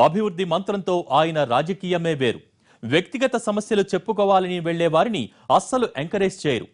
అభివృద్ధి మంత్రంతో ఆయన రాజకీయమే వేరు. వ్యక్తిగత సమస్యలు చెప్పుకోవాలని వెళ్ళే వారిని అస్సలు ఎంకరేజ్ చేయరు.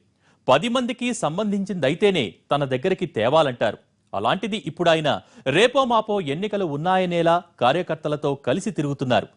పది మందికి సంబంధించిందైతేనే తన దగ్గరికి తేవాలంటారు. అలాంటిది ఇప్పుడు ఆయన రేపో మాపో ఎన్నికలు ఉన్నాయనేలా కార్యకర్తలతో కలిసి తిరుగుతున్నారు.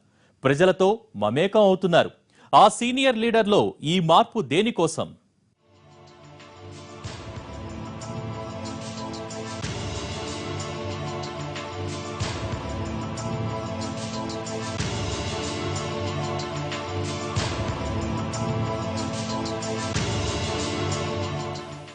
ప్రజలతో మమేకం అవుతున్నారు. ఆ సీనియర్ లీడర్లో ఈ మార్పు దేనికోసం?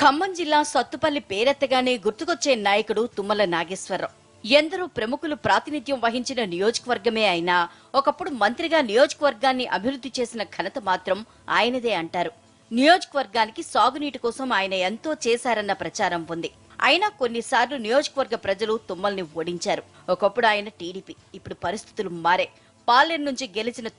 ఖమ్మం జిల్లా సత్తుపల్లి పేరెత్తగానే గుర్తుకొచ్చే నాయకుడు తుమ్మల నాగేశ్వరరావు. ఎందరో ప్రముఖులు ప్రాతినిధ్యం వహించిన నియోజకవర్గమే అయినా ఒకప్పుడు మంత్రిగా నియోజకవర్గాన్ని అభివృద్ధి చేసిన ఘనత మాత్రం ఆయనదే అంటారు. నియోజకవర్గానికి సాగునీటి కోసం ఆయన ఎంతో చేశారన్న ప్రచారం ఉంది. అయినా కొన్నిసార్లు నియోజకవర్గ ప్రజలు తుమ్మల్ని ఓడించారు. ఒకప్పుడు ఆయన టీడీపీ ఇప్పుడు పరిస్థితులు మారే. పాలేరు నుంచి గెలిచిన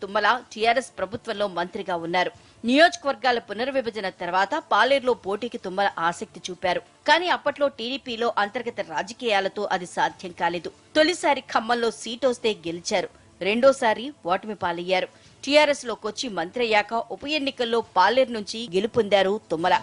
తుమ్మల టీఆర్ఎస్ ప్రభుత్వంలో మంత్రిగా ఉన్నారు. నియోజకవర్గాల పునర్విభజన తర్వాత పాలేరులో పోటీకి తుమ్మల ఆసక్తి చూపారు. కానీ అప్పట్లో టీడీపీలో అంతర్గత రాజకీయాలతో అది సాధ్యం కాలేదు. తొలిసారి ఖమ్మంలో సీటొస్తే గెలిచారు. రెండోసారి ఓటమి పాలయ్యారు. టీఆర్ఎస్ లోకొచ్చి మంత్రి అయ్యాక ఉప ఎన్నికల్లో పాలేరు నుంచి గెలుపొందారు తుమ్మల.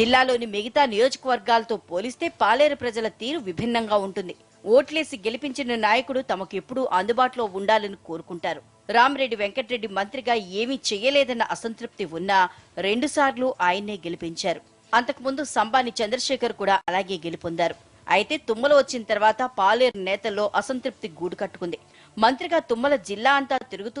జిల్లాలోని మిగతా నియోజకవర్గాలతో పోలిస్తే పాలేరు ప్రజల తీరు విభిన్నంగా ఉంటుంది. ఓట్లేసి గెలిపించిన నాయకుడు తమకు ఎప్పుడూ అందుబాటులో ఉండాలని కోరుకుంటారు. రామరెడ్డి వెంకటరెడ్డి మంత్రిగా ఏమీ చేయలేదన్న అసంతృప్తి ఉన్నా రెండుసార్లు ఆయన్నే గెలిపించారు. అంతకుముందు సంబాని చంద్రశేఖర్ కూడా అలాగే గెలుపొందారు. అయితే తుమ్మల వచ్చిన తర్వాత పాలేరు నేతల్లో అసంతృప్తి గూడు కట్టుకుంది మంత్రిగా తుమ్మల జిల్లా అంతా తిరుగుతూ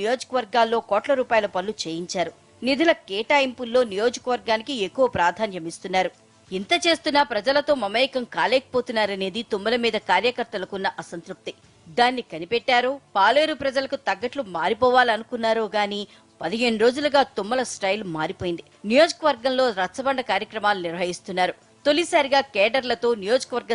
నియోజకవర్గాల్లో కోట్ల రూపాయల పనులు చేయించారు. నిధుల కేటాయింపుల్లో నియోజకవర్గానికి ఎక్కువ ప్రాధాన్యం ఇస్తున్నారు. ఇంత చేస్తున్నా ప్రజలతో మమేకం కాలేకపోతున్నారనేది తుమ్మల మీద కార్యకర్తలకున్న అసంతృప్తి. దాన్ని కనిపెట్టారో పాలేరు ప్రజలకు తగ్గట్లు మారిపోవాలనుకున్నారో గాని పదిహేను రోజులుగా తుమ్మల స్టైల్ మారిపోయింది. నియోజకవర్గంలో రచ్చబండ కార్యక్రమాలు నిర్వహిస్తున్నారు. తొలిసారిగా కేడర్లతో నియోజకవర్గ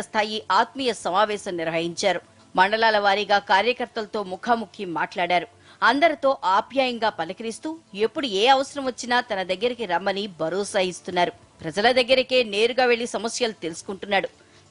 స్థాయి ఆత్మీయ సమావేశం నిర్వహించారు. మండలాల వారీగా కార్యకర్తలతో ముఖాముఖి మాట్లాడారు. అందరితో ఆప్యాయంగా పలకరిస్తూ ఎప్పుడు ఏ అవసరం వచ్చినా తన దగ్గరికి రమ్మని భరోసా ఇస్తున్నారు. ప్రజల దగ్గరికే నేరుగా వెళ్ళి సమస్యలు తెలుసుకుంటున్నాడు.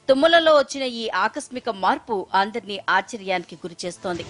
తుమ్మలలో వచ్చిన ఈ ఆకస్మిక మార్పు అందరినీ ఆశ్చర్యానికి గురిచేస్తోంది.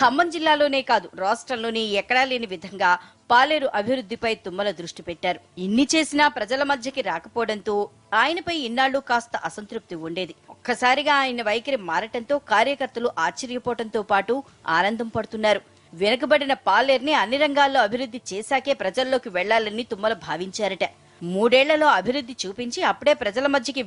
ఖమ్మం జిల్లాలోనే కాదు రాష్ట్రంలోని ఎక్కడా లేని విధంగా పాలేరు అభివృద్ధిపై తుమ్మల దృష్టి పెట్టారు. ఇన్ని చేసినా ప్రజల మధ్యకి రాకపోవడంతో ఆయనపై ఇన్నాళ్ళు కాస్త అసంతృప్తి ఉండేది. ఒక్కసారిగా ఆయన వైఖరి మారటంతో కార్యకర్తలు ఆశ్చర్యపోవడంతో పాటు ఆనందం పడుతున్నారు. వెనుకబడిన పాలేరుని అన్ని రంగాల్లో అభివృద్ధి చేశాకే ప్రజల్లోకి వెళ్ళాలని తుమ్మల భావించారట. మూడేళ్ళలో అభివృద్ధి చూపించి అప్పుడే ప్రజల మధ్యకి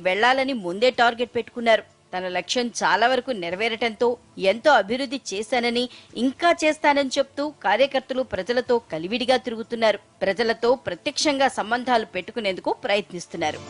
వెళ్ళాలని ముందే టార్గెట్ పెట్టుకున్నారు. తన లక్ష్యం చాలా వరకు నెరవేరటంతో ఎంతో అభివృద్ధి చేశానని ఇంకా చేస్తానని చెప్తూ కార్యకర్తలు ప్రజలతో కలివిడిగా తిరుగుతున్నారు. ప్రజలతో ప్రత్యక్షంగా సంబంధాలు పెట్టుకునేందుకు ప్రయత్నిస్తున్నారు.